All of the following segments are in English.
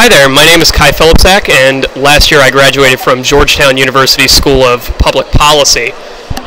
Hi there, my name is Kai Filipczak, and last year I graduated from Georgetown University School of Public Policy.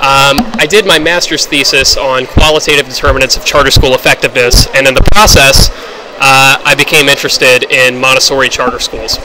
Um, I did my master's thesis on qualitative determinants of charter school effectiveness, and in the process, uh, I became interested in Montessori charter schools.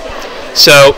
So,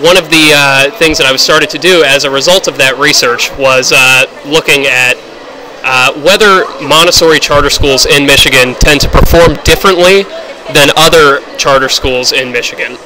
one of the uh, things that I was started to do as a result of that research was uh, looking at uh, whether Montessori charter schools in Michigan tend to perform differently than other charter schools in Michigan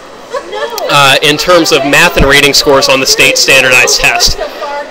uh, in terms of math and reading scores on the state standardized test.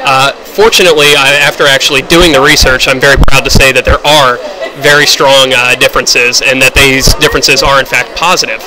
Uh, fortunately, I, after actually doing the research, I'm very proud to say that there are very strong uh, differences and that these differences are in fact positive.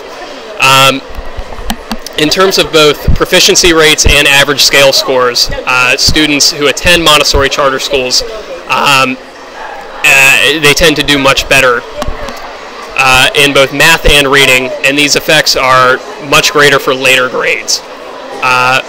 Um, in terms of both proficiency rates and average scale scores, uh, students who attend Montessori charter schools, um, uh, they tend to do much better uh, in both math and reading, and these effects are much greater for later grades. Uh,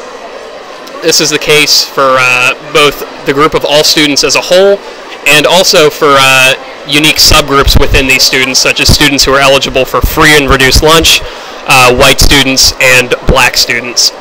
this is the case for uh, both the group of all students as a whole and also for uh, unique subgroups within these students, such as students who are eligible for free and reduced lunch, uh, white students, and black students.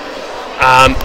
Um,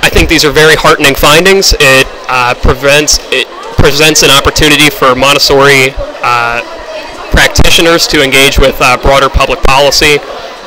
I think these are very heartening findings. It prevents it presents an opportunity for Montessori practitioners to engage with uh, broader public policy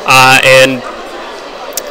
uh, and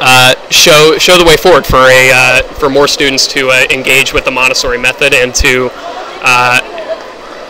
uh, show show the way forward for a for more students to engage with the Montessori method and to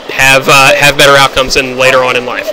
have have better outcomes in later on in life.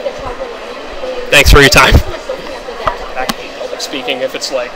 Thanks for your time. Speaking, if it's like.